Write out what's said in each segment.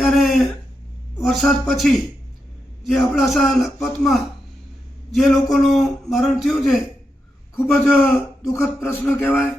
અત્યારે વરસાદ પછી જે અબડાસા લખપતમાં જે લોકોનું મરણ થયું છે, ખૂબ જ દુઃખદ પ્રશ્ન કહેવાય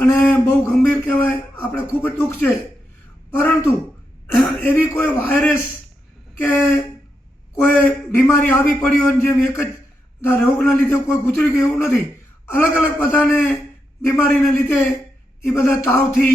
અને બહુ ગંભીર કહેવાય. આપણે ખૂબ દુઃખ છે. પરંતુ એવી કોઈ વાયરસ કે કોઈ બીમારી આવી પડી હોય જેમ એક જ રોગના લીધે કોઈ ગુજરી ગયું એવું નથી. અલગ અલગ બધાને બીમારીને લીધે એ બધા તાવથી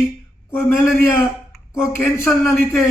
કોઈ મેલેરિયા કોઈ કેન્સરના લીધે,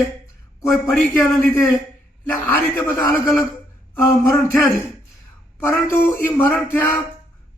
કોઈ પડી ગયાના લીધે, એટલે આ રીતે બધા અલગ અલગ મરણ થયા છે. પરંતુ એ મરણ થયા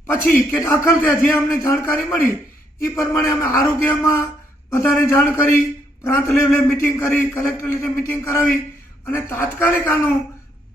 પછી કે દાખલ થયા, જે અમને જાણકારી મળી એ પ્રમાણે અમે આરોગ્યમાં બધાને જાણ કરી, પ્રાંત લેવલે મિટિંગ કરી, કલેક્ટર લીધે મિટિંગ કરાવી અને તાત્કાલિક આનો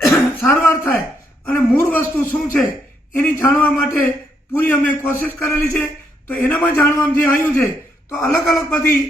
સારવાર થાય અને મૂળ વસ્તુ શું છે એની જાણવા માટે પૂરી અમે કોશિશ કરેલી છે. તો એનામાં જાણવામાં જે આવ્યું છે, તો અલગ અલગ બધી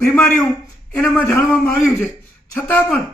બીમારીઓ એનામાં જાણવામાં આવ્યું છે. છતાં પણ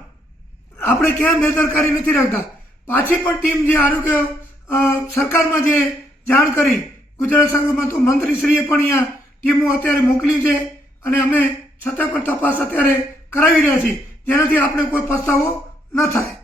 આપણે ક્યાં બેદરકારી નથી રાખતા. પાછી પણ ટીમ જે આરોગ્ય સરકારમાં જે જાણ કરી, ગુજરાત સંઘમાં તો મંત્રીશ્રીએ પણ અહીંયા ટીમો અત્યારે મોકલી છે અને અમે છતાં પણ તપાસ અત્યારે કરાવી રહ્યા છીએ. જેનાથી આપણે કોઈ પસ્તાવો ન થાય.